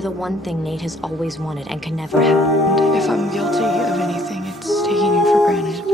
the one thing Nate has always wanted and can never have. If I'm guilty of anything, it's taking you for granted.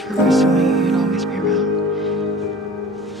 For assuming you'd always be around.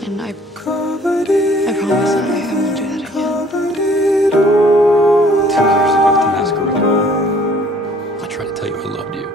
And I, I promise that I, I won't do that again. Two years ago at the masquerade, I tried to tell you I loved you.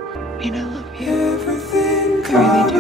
And I love you. Everything I really do.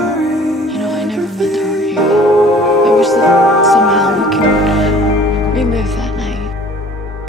You know, I never meant to hurt you. I wish that somehow we could relive that night. I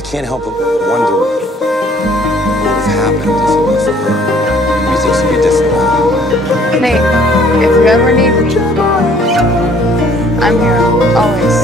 can't help but wonder what would have happened if it wasn't for her. You think she'd be different? Nate, if you ever need me, I'm here always.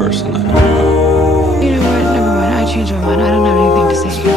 Person I know. You know what? Never mind. I changed my mind. I don't have anything to say to you.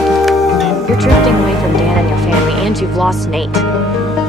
You're drifting away from Dan and your family, and you've lost Nate,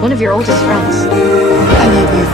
one of your oldest friends. I love you.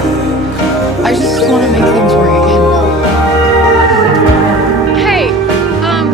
I just want to make things work again. Hey, um,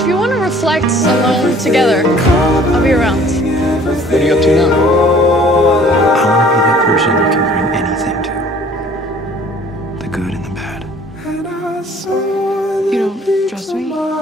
if you want to reflect alone together, I'll be around. What are you up to now?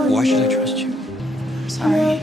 Why should I trust you? Sorry.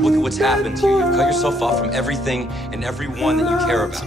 Look at what's happened to you. You've cut yourself off from everything and everyone that you care about.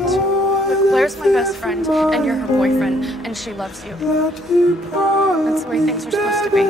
Look, Blair's my best friend, and you're her boyfriend, and she loves you. That's the way things are supposed to be.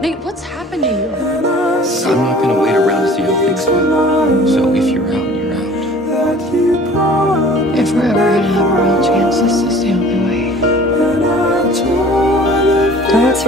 Nate, what's happened to you? I'm not gonna wait around to see how things go. So if you're out.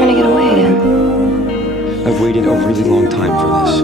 Don't let Serena get away again. I've waited a really long time for this.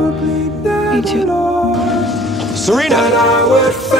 Me too. Serena!